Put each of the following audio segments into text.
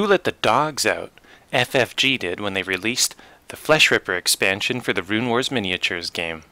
Who let the dogs out? FFG did when they released the Flesh Ripper expansion for the Rune Wars Miniatures game.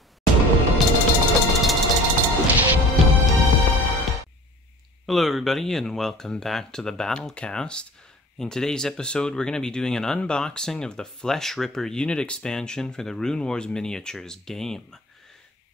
Hello everybody and welcome back to the Battlecast. In today's episode we're going to be doing an unboxing of the Flesh Ripper unit expansion for the Rune Wars Miniatures game.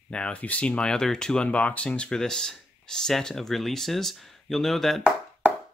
Now if you've seen my other two unboxings for this set of releases, you'll know that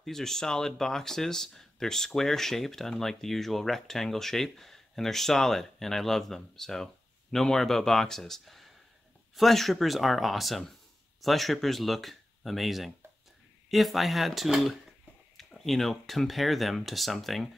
these are solid boxes. They're square shaped, unlike the usual rectangle shape, and they're solid, and I love them. So no more about boxes. Flesh Rippers are awesome. Flesh Rippers look amazing. If I had to, you know, compare them to something,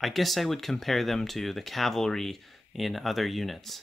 I guess I would compare them to the cavalry in other units.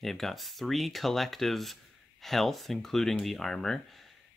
They've got three collective health, including the armor,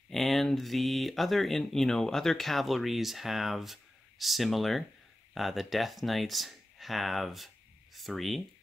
and the other in you know other cavalries have similar. Uh, the Death Knights have three,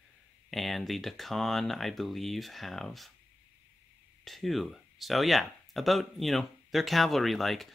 and the Daqan, I believe, have two. So yeah, about you know they're cavalry like.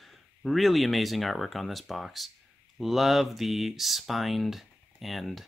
Really amazing artwork on this box. Love the spined and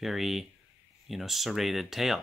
very you know serrated tail.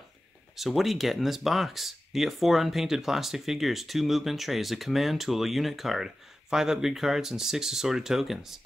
So what do you get in this box? You get four unpainted plastic figures, two movement trays, a command tool, a unit card, five upgrade cards, and six assorted tokens.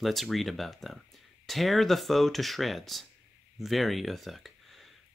Let's read about them. Tear the foe to shreds. Very Uthuk.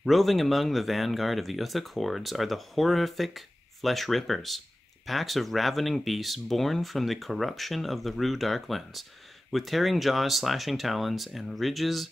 Roving among the vanguard of the Uthuk hordes are the horrific flesh rippers, packs of ravening beasts born from the corruption of the Ru Darklands. With tearing jaws, slashing talons, and ridges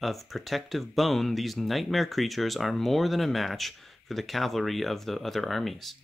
of protective bone, these nightmare creatures are more than a match for the cavalry of the other armies.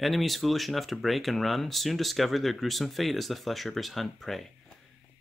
Enemies foolish enough to break and run soon discover their gruesome fate as the flesh rippers hunt prey.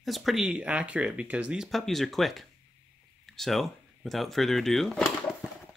That's pretty accurate because these puppies are quick. So, without further ado,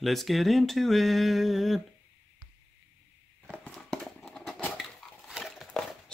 let's get into it.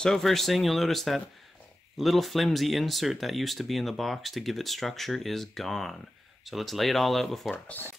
So first thing you'll notice that little flimsy insert that used to be in the box to give it structure is gone. So let's lay it all out before us.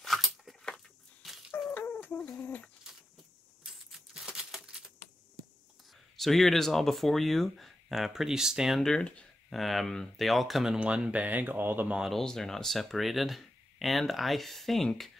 So here it is all before you, uh, pretty standard. Um, they all come in one bag, all the models, they're not separated. And I think,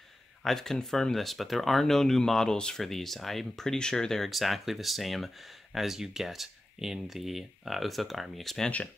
I've confirmed this, but there are no new models for these. I'm pretty sure they're exactly the same as you get in the uh, Uthuk Army expansion.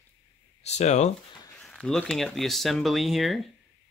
So, looking at the assembly here,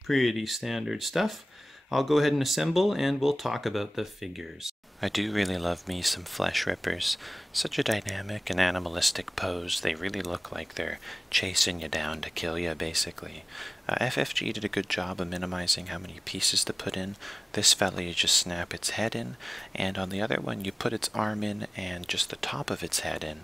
pretty standard stuff. I'll go ahead and assemble and we'll talk about the figures. I do really love me some flesh rippers. Such a dynamic and animalistic pose. They really look like they're chasing you down to kill you, basically. Uh, FFG did a good job of minimizing how many pieces to put in. This fella, you just snap its head in, and on the other one, you put its arm in and just the top of its head in.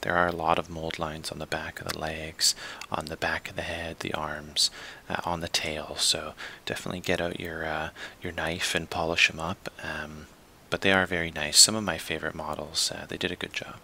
There are a lot of mold lines on the back of the legs, on the back of the head, the arms, uh, on the tail. So definitely get out your uh, your knife and polish them up. Um, but they are very nice. Some of my favorite models, uh, they did a good job.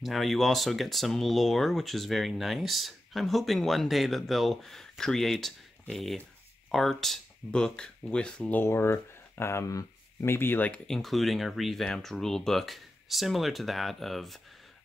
Now you also get some lore, which is very nice. I'm hoping one day that they'll create a art book with lore, um, maybe like including a revamped rule book similar to that of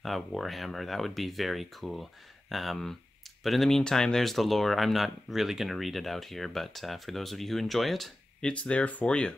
uh, Warhammer. That would be very cool. Um, but in the meantime, there's the lore. I'm not really going to read it out here, but uh, for those of you who enjoy it, it's there for you.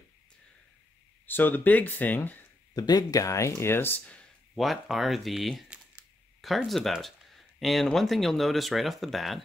So the big thing, the big guy is what are the cards about? And one thing you'll notice right off the bat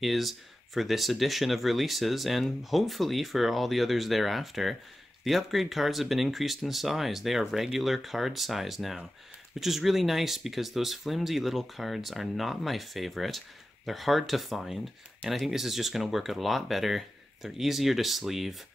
is for this edition of releases and hopefully for all the others thereafter, the upgrade cards have been increased in size. They are regular card size now, which is really nice because those flimsy little cards are not my favorite. They're hard to find, and I think this is just going to work a lot better. They're easier to sleeve.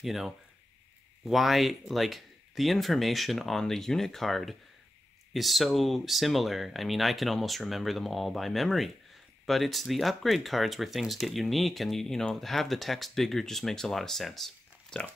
You know, why like the information on the unit card is so similar. I mean, I can almost remember them all by memory. But it's the upgrade cards where things get unique and you, you know, have the text bigger just makes a lot of sense. So,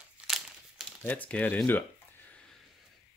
let's get into it.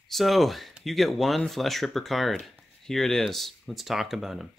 So, you get one Flesh Ripper card. Here it is. Let's talk about them.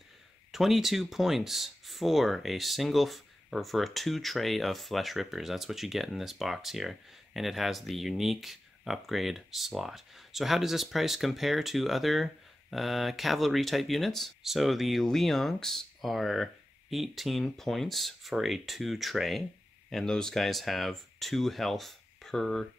22 points for a single or for a two tray of Flesh Rippers. That's what you get in this box here and it has the unique upgrade slot. So how does this price compare to other uh, cavalry type units? So the Leonx are 18 points for a two tray, and those guys have two health per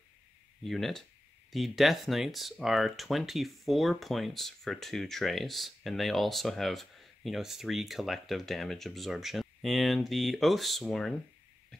unit. The Death Knights are 24 points for two trays, and they also have, you know, three collective damage absorption. And the Oathsworn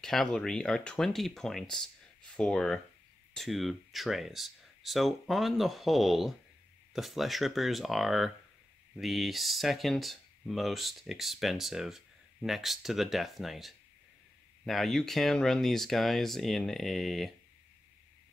Cavalry are 20 points for two trays. So on the whole, the Flesh Rippers are the second most expensive next to the Death Knight. Now you can run these guys in a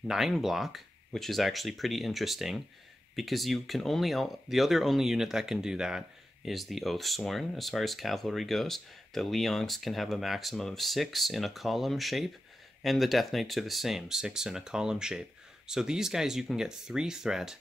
9 block, which is actually pretty interesting because you can only, the other only unit that can do that is the Oathsworn as far as cavalry goes. The Leonx can have a maximum of 6 in a column shape and the Death Knights are the same, 6 in a column shape. So these guys you can get 3 threat,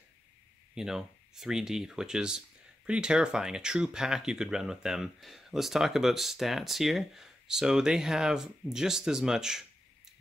you know, 3 deep, which is pretty terrifying. A true pack you could run with them. Let's talk about stats here. So they have just as much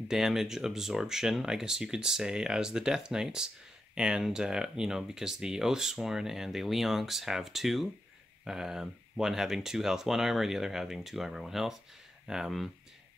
damage absorption, I guess you could say, as the Death Knights. And, uh, you know, because the Oathsworn and the Leonx have two, um, one having two health, one armor, the other having two armor, one health. Um,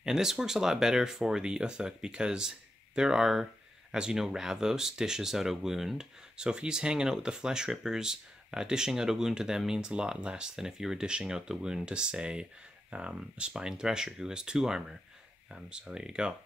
and this works a lot better for the Uthuk because there are, as you know, Ravos dishes out a wound. So if he's hanging out with the Flesh Rippers, uh, dishing out a wound to them means a lot less than if you were dishing out the wound to, say, um, a Spine Thresher who has two armor. Um, so there you go.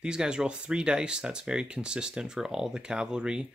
These guys roll three dice. That's very consistent for all the cavalry.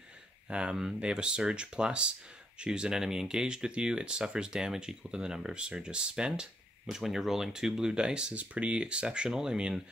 Um, they have a Surge Plus. Choose an enemy engaged with you. It suffers damage equal to the number of surges spent, which when you're rolling two blue dice is pretty exceptional. I mean,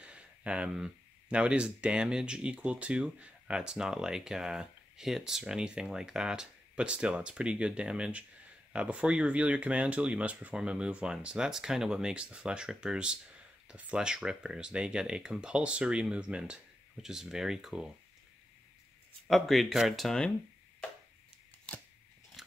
um, now it is damage equal to. Uh, it's not like uh, hits or anything like that, but still, that's pretty good damage. Uh, before you reveal your command tool, you must perform a move one. So that's kind of what makes the Flesh Rippers the Flesh Rippers. They get a compulsory movement, which is very cool. Upgrade card time.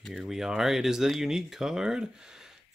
Here we are. It is the unique card,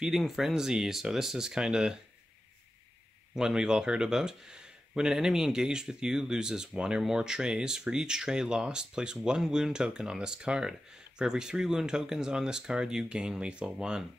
Feeding Frenzy. So this is kind of one we've all heard about. When an enemy engaged with you loses one or more trays, for each tray lost, place one wound token on this card. For every three wound tokens on this card, you gain lethal one.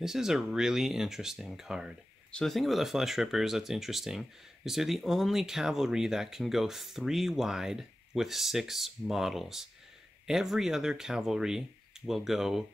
This is a really interesting card. So the thing about the Flesh Rippers that's interesting is they're the only cavalry that can go three wide with six models. Every other cavalry will go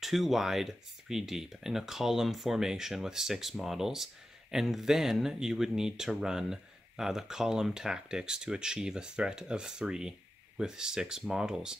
two wide, three deep in a column formation with six models. And then you would need to run uh, the column tactics to achieve a threat of three with six models.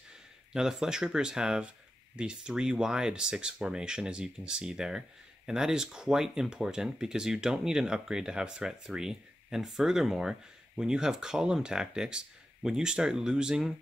Now the Flesh Rippers have the three wide six formation, as you can see there. And that is quite important because you don't need an upgrade to have threat 3. And furthermore, when you have column tactics, when you start losing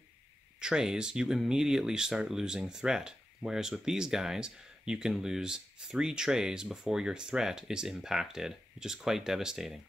trays, you immediately start losing threat. Whereas with these guys, you can lose three trays before your threat is impacted, which is quite devastating.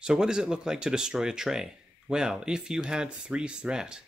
So what does it look like to destroy a tray? Well, if you had three threat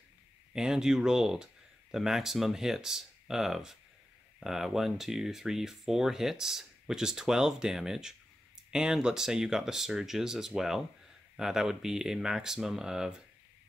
and you rolled the maximum hits of uh, one, two, three, four hits, which is 12 damage. And let's say you got the surges as well. Uh, that would be a maximum of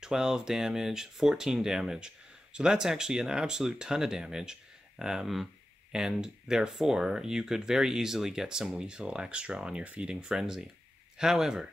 12 damage, 14 damage. So that's actually an absolute ton of damage. Um, and therefore, you could very easily get some lethal extra on your Feeding Frenzy. However,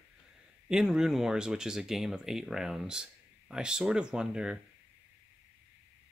in Rune Wars, which is a game of eight rounds, I sort of wonder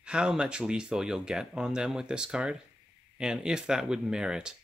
how much lethal you'll get on them with this card and if that would merit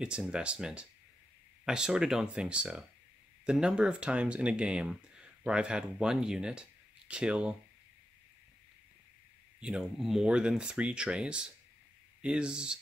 its investment. I sort of don't think so. The number of times in a game where I've had one unit kill, you know, more than three trays is,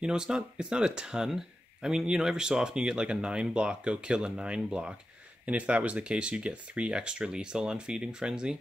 you know, it's not it's not a ton. I mean, you know, every so often you get like a nine block go kill a nine block, and if that was the case, you'd get three extra lethal on Feeding Frenzy.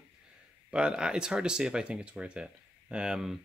But it's hard to say if I think it's worth it. Um,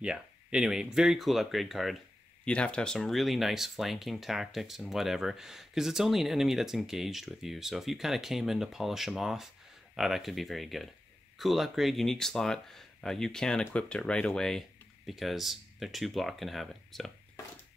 yeah, Anyway, very cool upgrade card. You'd have to have some really nice flanking tactics and whatever, because it's only an enemy that's engaged with you. So if you kind of came in to polish them off, uh, that could be very good. Cool upgrade, unique slot. Uh, you can equip it right away because they're two block and have it. So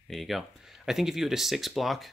there you go. I think if you had a six block,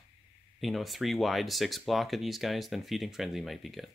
you know, three wide six block of these guys, then Feeding Frenzy might be good.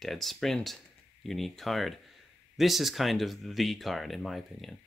Dead Sprint, unique card. This is kind of the card, in my opinion.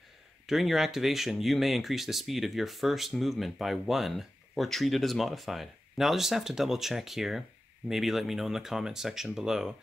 During your activation, you may increase the speed of your first movement by one or treat it as modified. Now I'll just have to double check here. Maybe let me know in the comment section below.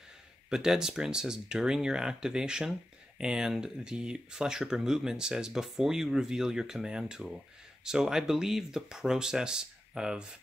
But Dead Sprint says during your activation, and the Flesh Ripper movement says before you reveal your command tool. So I believe the process of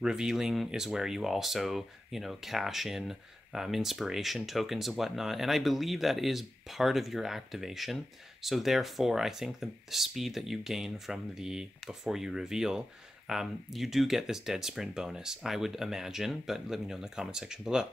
revealing is where you also, you know, cash in um, inspiration tokens and whatnot. And I believe that is part of your activation. So therefore, I think the, speed that you gain from the before you reveal, um, you do get this dead sprint bonus, I would imagine, but let me know in the comment section below.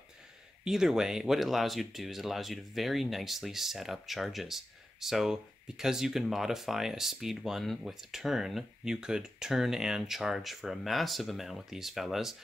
Either way, what it allows you to do is it allows you to very nicely set up charges. So because you can modify a speed one with a turn, you could turn and charge for a massive amount with these fellas.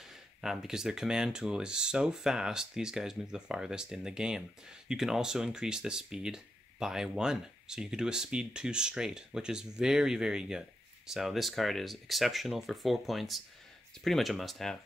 Um, because their command tool is so fast, these guys move the farthest in the game. You can also increase the speed by one. So you could do a speed two straight, which is very, very good. So this card is exceptional for four points. It's pretty much a must have.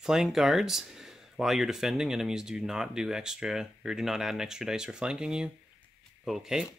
Flank guards, while you're defending, enemies do not do extra, or do not add an extra dice for flanking you. Okay,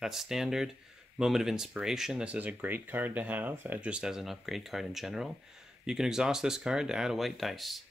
that's standard. Moment of Inspiration, this is a great card to have, uh, just as an upgrade card in general. You can exhaust this card to add a white dice.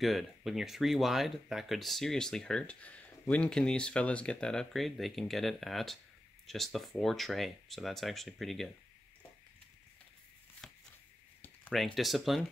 Good. When you're three wide, that could seriously hurt. When can these fellas get that upgrade? They can get it at just the four tray, so that's actually pretty good. Rank Discipline,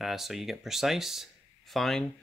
uh, so you get precise, fine.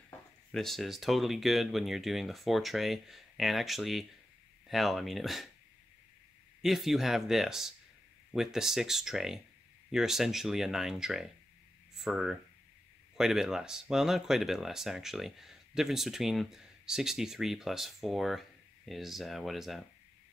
This is totally good when you're doing the four tray. And actually, hell, I mean, if you have this with the six tray, you're essentially a nine tray for quite a bit less. Well, not quite a bit less, actually. The difference between 63 plus 4 is, uh, what is that?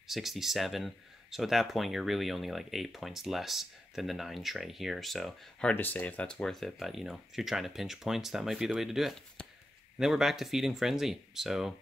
67. So at that point, you're really only like eight points less than the nine tray here. So hard to say if that's worth it, but you know, if you're trying to pinch points, that might be the way to do it. And then we're back to Feeding Frenzy. So,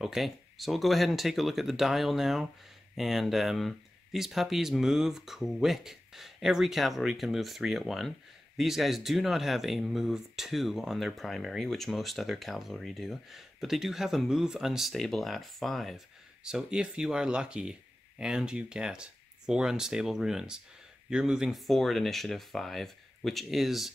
okay. So we'll go ahead and take a look at the dial now. And um, these puppies move quick. Every cavalry can move three at one. These guys do not have a move two on their primary, which most other cavalry do, but they do have a move unstable at five. So if you are lucky and you get four unstable runes, you're moving forward initiative five, which is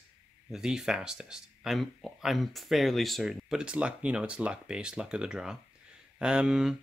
the fastest. I'm I'm fairly certain, but it's luck. You know, it's luck based, luck of the draw. Um,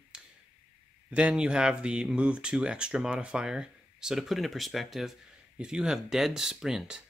then you have the move two extra modifier. So to put into perspective, if you have dead sprint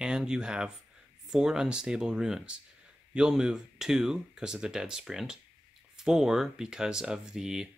and you have four unstable runes, you'll move two because of the dead sprint, four because of the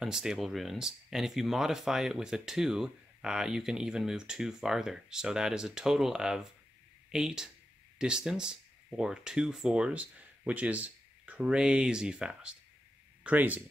unstable runes, and if you modify it with a two, uh, you can even move two farther. So that is a total of eight distance or two fours, which is crazy fast. Crazy.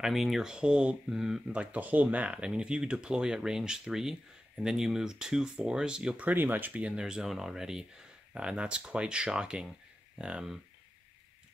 I mean, your whole, like the whole mat. I mean, if you deploy at range three and then you move two fours, you'll pretty much be in their zone already. Uh, and that's quite shocking. Um,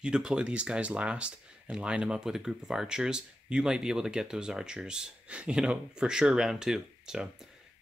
you deploy these guys last and line them up with a group of archers, you might be able to get those archers, you know, for sure round two. So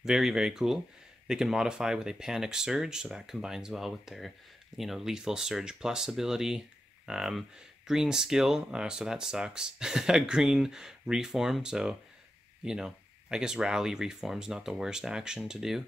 very, very cool. They can modify with a panic surge, so that combines well with their, you know, lethal surge plus ability. Um, green skill, uh, so that sucks. green reform, so, you know, I guess rally reform's not the worst action to do.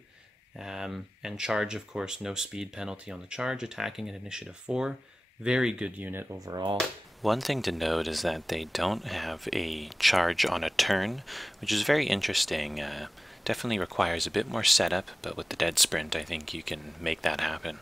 Um, and charge, of course, no speed penalty on the charge, attacking at initiative 4. Very good unit overall. One thing to note is that they don't have a charge on a turn, which is very interesting. Uh, definitely requires a bit more setup, but with the dead sprint, I think you can make that happen.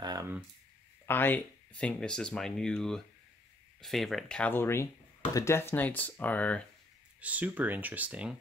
Um, I think this is my new favorite cavalry. The Death Knights are super interesting,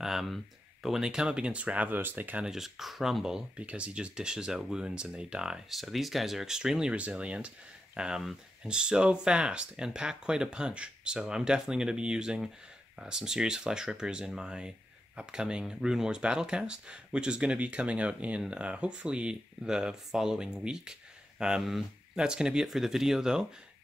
um, but when they come up against Ravos, they kind of just crumble because he just dishes out wounds and they die. So these guys are extremely resilient um, and so fast and pack quite a punch. So I'm definitely going to be using uh, some serious flesh rippers in my upcoming Rune Wars Battlecast, which is going to be coming out in uh, hopefully the following week. Um, that's going to be it for the video though.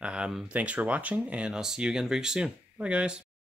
Um, thanks for watching and I'll see you again very soon. Bye guys.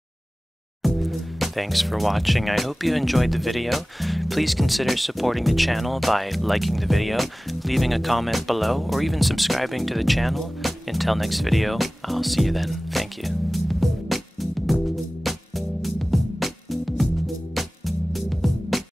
Thanks for watching. I hope you enjoyed the video. Please consider supporting the channel by liking the video, leaving a comment below, or even subscribing to the channel. Until next video, I'll see you then. Thank you.